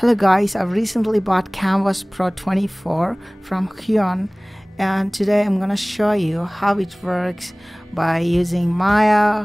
Hello guys, I've recently bought Kamvas Pro 24 from Huion and today I'm gonna show you how it works by using Maya,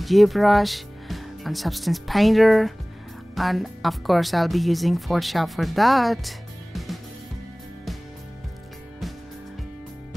ZBrush and Substance Painter and of course I'll be using Photoshop for that.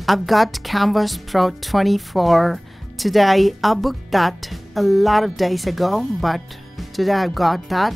I've got Kamvas Pro 24 today. I booked that a lot of days ago but today I've got that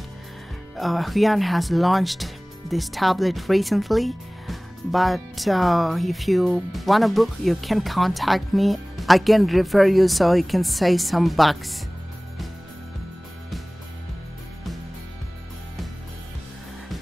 uh, Huion has launched this tablet recently but uh, if you want a book you can contact me. I can refer you so you can save some bucks.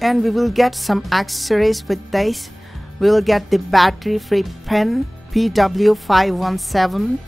And we will get some accessories with this. We will get the battery free pen PW517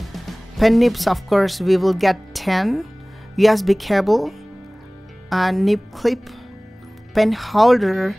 pen nibs of course we will get 10 USB cable and nib clip pen holder,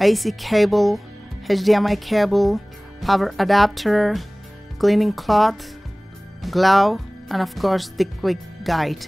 AC cable, HDMI cable, power adapter, cleaning cloth, glove, and of course the quick guide.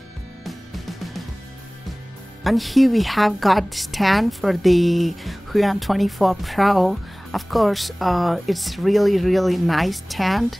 And here we have got the stand for the Huion 24 Pro. Of course, uh, it's really really nice stand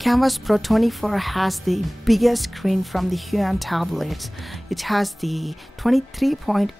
Kamvas Pro 24 has the biggest screen from the Huion tablets. It has the 23.8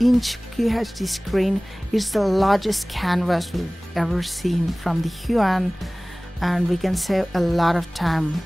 inch QHD screen. It's the largest canvas we've ever seen from the Huion and we can save a lot of time.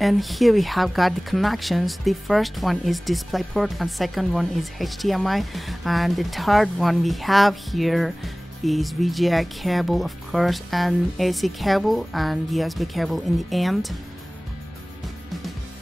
And here we have got the connections. The first one is DisplayPort and second one is HDMI and the third one we have here is VGA cable of course and AC cable and USB cable in the end.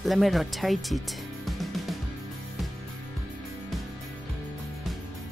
Let me rotate it.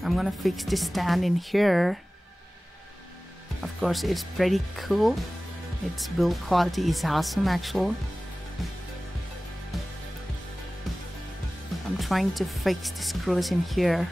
I'm gonna fix the stand in here. Of course it's pretty cool. Its build quality is awesome actually. I'm trying to fix the screws in here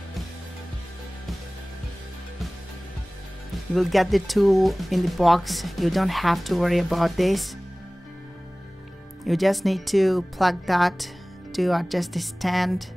you will get the tool in the box. You don't have to worry about this. You just need to plug that to adjust the stand.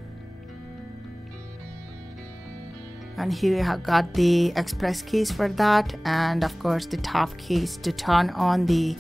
And here you have got the express keys for that and of course the top keys to turn on the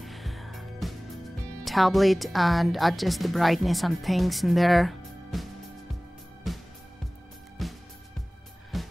tablet and adjust the brightness on things in there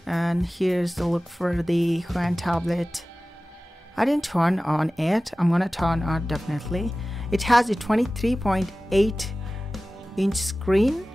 and here's the look for the Huion tablet. I didn't turn on it. I'm gonna turn on definitely. It has a 23.8 inch screen.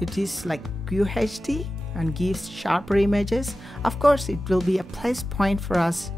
It is like QHD and gives sharper images. Of course it will be a place point for us.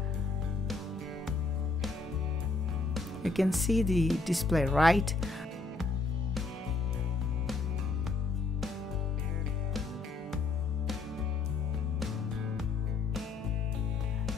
You can see the display right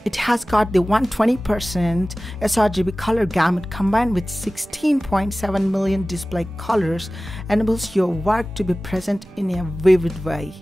It has got the 120% sRGB color gamut combined with 16.7 million display colors enables your work to be present in a vivid way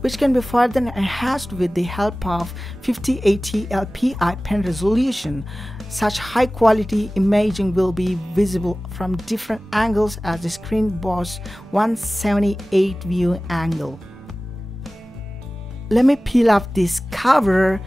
which can be further enhanced with the help of 5080 LPI pen resolution. Such high quality imaging will be visible from different angles as the screen boasts 178 view angle. Let me peel off this cover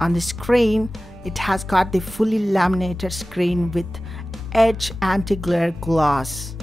on the screen, it has got the fully laminated screen with etched anti-glare glass.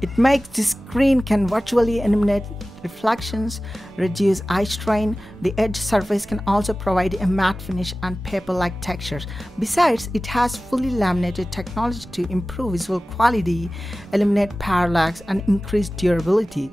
It makes the screen can virtually eliminate reflections, reduce eye strain. The etched surface can also provide a matte finish and paper-like textures. Besides, it has fully laminated technology to improve visual quality, eliminate parallax, and increase durability.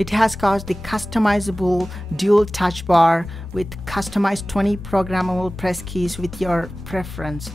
It has got the customizable dual touch bar with customized 20 programmable press keys with your preference.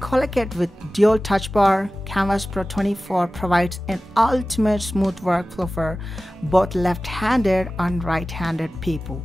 Collocated with dual touch bar, Kamvas Pro 24 provides an ultimate smooth workflow for both left-handed and right-handed people.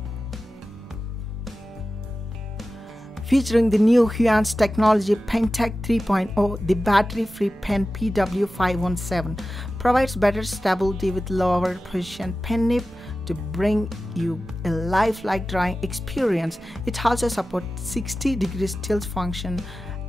Featuring the new Huion's technology PenTech 3.0, the battery-free pen PW517 provides better stability with lower position pen nib to bring you a lifelike drawing experience. It also supports 60 degrees tilt function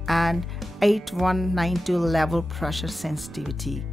and 8192 level pressure sensitivity.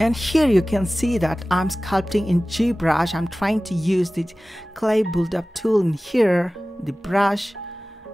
and here you can see that I'm sculpting in ZBrush. I'm trying to use the clay build-up tool in here, the brush.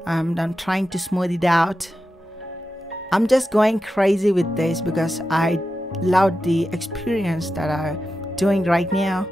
and I'm trying to smooth it out. I'm just going crazy with this because I love the experience that I'm doing right now.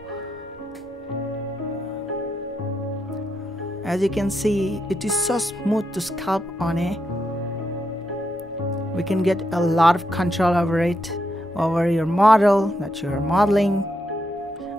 As you can see, it is so smooth to sculpt on it. We can get a lot of control over it over your model that you're modeling.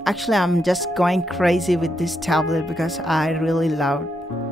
Actually, I'm just going crazy with this tablet because I really love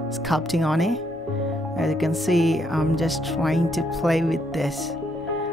sculpting on it. As you can see, I'm just trying to play with this.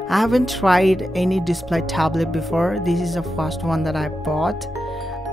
I haven't tried any display tablet before. This is the first one that I bought.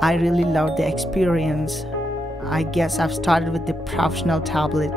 I really love the experience. I guess I've started with the professional tablet.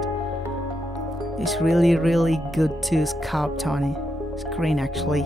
It's really, really good to sculpt on it. Screen actually.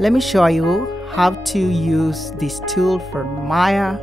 Let me show you how to use this tool for Maya.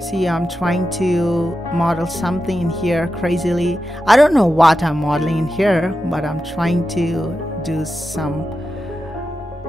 See, I'm trying to model something in here crazily. I don't know what I'm modeling in here, but I'm trying to do some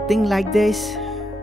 thing like this.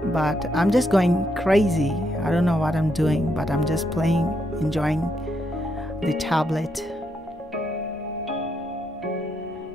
But I'm just going crazy. I don't know what I'm doing, but I'm just playing, enjoying the tablet.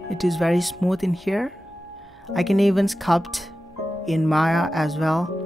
It is very smooth in here. I can even sculpt in Maya as well.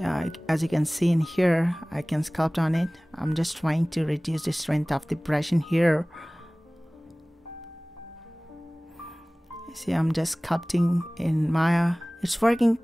Uh, as you can see in here, I can sculpt on it. I'm just trying to reduce the strength of the brush in here. See, I'm just sculpting in Maya. It's working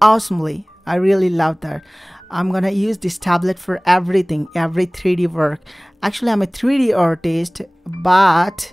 awesomely. I really love that. I'm gonna use this tablet for everything, every 3D work. Actually, I'm a 3D artist, but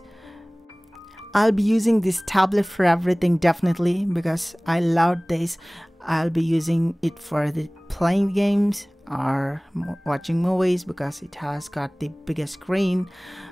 I'll be using this tablet for everything definitely because I love this. I'll be using it for the playing games or watching movies because it has got the biggest screen.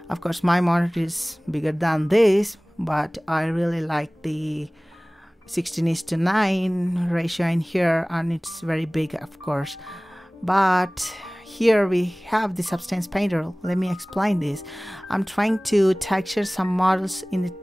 Of course, my monitor is bigger than this, but I really like the 16 is to 9 ratio in here and it's very big of course. But here we have the substance painter. Let me explain this. I'm trying to texture some models in the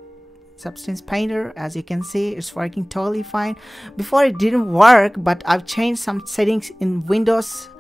substance painter. As you can see it's working totally fine. Before it didn't work but I've changed some settings in Windows.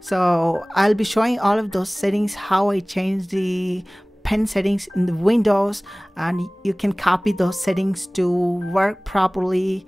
So I'll be showing all of those settings how I changed the pen settings in the Windows and you can copy those settings to work properly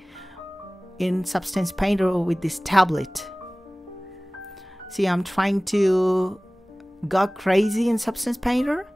in Substance Painter with this tablet. See I'm trying to go crazy in Substance Painter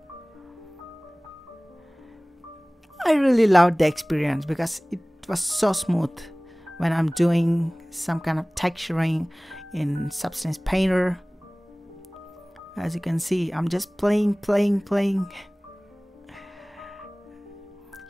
I really loved the experience because it was so smooth when I'm doing some kind of texturing in Substance Painter. As you can see, I'm just playing, playing, playing.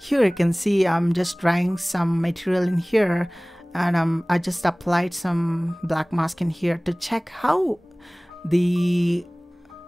Here you can see I'm just drying some material in here and um, I just applied some black mask in here to check how the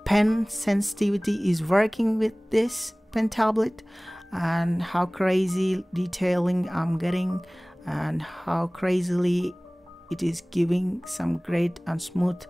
pen sensitivity is working with this pen tablet and how crazy detailing I'm getting and how crazily it is giving some great and smooth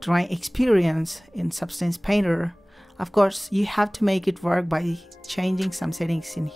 drawing experience in Substance Painter. Of course, you have to make it work by changing some settings in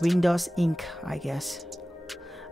Windows Ink, I guess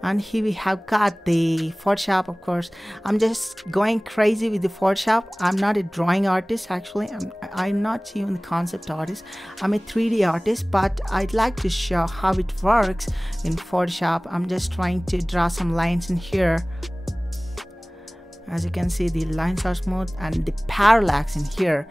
and here we have got the Photoshop of course. I'm just going crazy with the Photoshop. I'm not a drawing artist actually. I'm, I'm not even a concept artist. I'm a 3d artist but I'd like to show how it works in Photoshop. I'm just trying to draw some lines in here. As you can see the lines are smooth and the parallax in here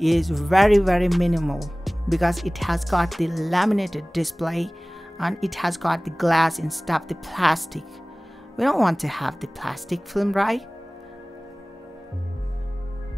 is very very minimal because it has got the laminated display and it has got the glass instead of the plastic. We don't want to have the plastic film, right?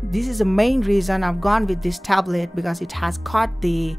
This is the main reason I've gone with this tablet because it has got the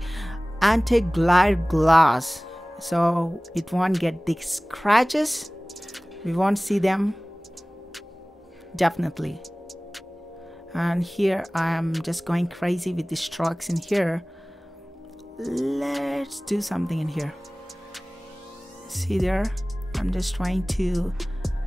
anti-glare glass. So it won't get the scratches. We won't see them. Definitely. And here I'm just going crazy with the strokes in here. Let's do something in here see there. I'm just trying to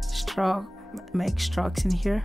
stroke make strokes in here.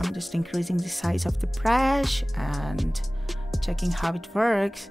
I'm just increasing the size of the brush and checking how it works.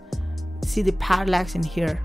See the parallax in here.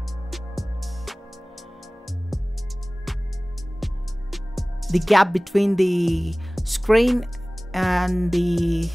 The gap between the screen and the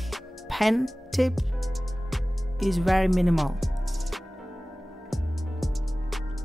pen tip is very minimal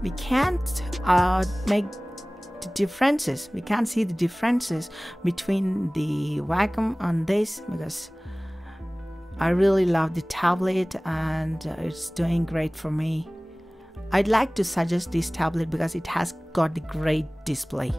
we can't uh, make the differences. We can't see the differences between the Wacom and this because I really love the tablet and it's doing great for me. I'd like to suggest this tablet because it has got the great display.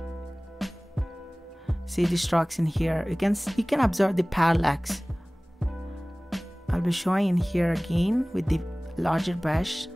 See the strokes in here. You can you can observe the parallax. I'll be showing in here again with the larger brush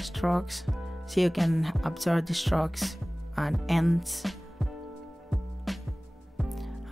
strokes so you can observe the strokes and ends.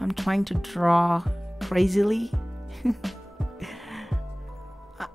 I'm trying to draw crazily.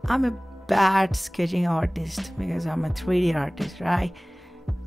I'm a bad sketching artist because I'm a 3D artist right?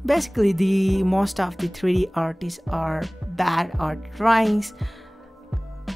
Basically the most of the 3D artists are bad art drawings.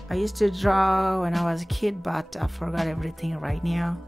I used to draw when I was a kid but I forgot everything right now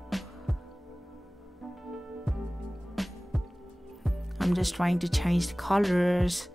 I'm just trying to change the colors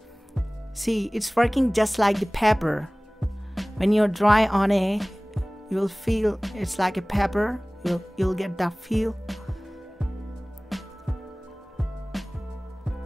see it's working just like the pepper. when you're drawing on it you'll feel it's like a pepper. you'll, you'll get that feel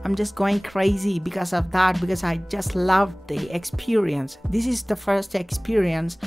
I'm just going crazy because of that because I just love the experience. This is the first experience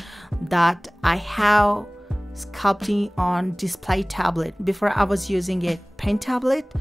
that I have sculpting on display tablet. Before I was using a pen tablet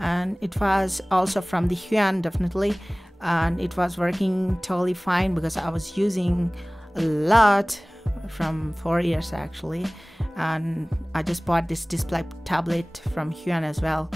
and it was also from the Huion definitely. And it was working totally fine because I was using a lot from four years actually. And I just bought this display tablet from Huion as well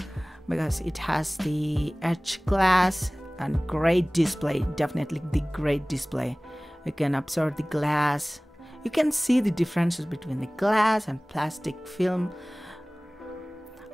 because it has the edge glass and great display definitely the great display. You can absorb the glass. You can see the differences between the glass and plastic film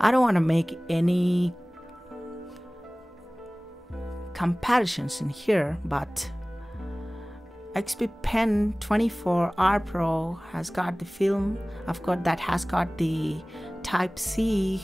I don't want to make any comparisons in here but XP Pen 24R Pro has got the film. I've got that has got the type C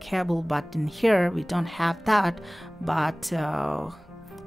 cable button here. We don't have that but uh,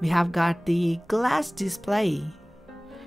we have got the glass display.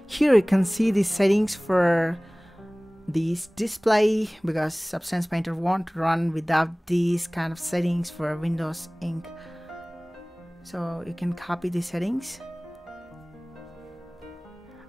Here you can see the settings for this display because Substance Painter won't run without these kind of settings for Windows Ink. So you can copy the settings.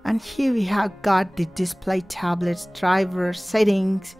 And here we have got the display tablets driver settings.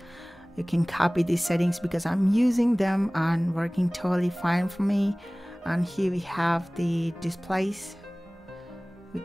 You can copy these settings because I'm using them and working totally fine for me. And here we have the displays.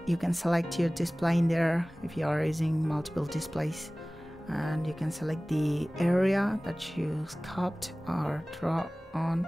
You can select your display in there if you are using multiple displays and you can select the area that you sculpt or draw on.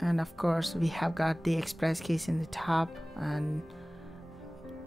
And of course we have got the express keys in the top. And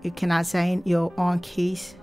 you can assign your own keys.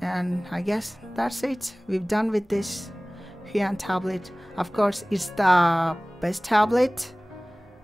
And I guess that's it. We've done with this Huion tablet. Of course it's the best tablet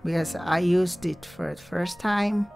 because I used it for the first time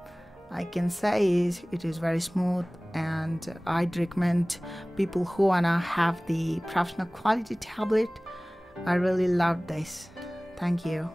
I can say is it is very smooth and I'd recommend people who wanna have the professional quality tablet. I really love this. Thank you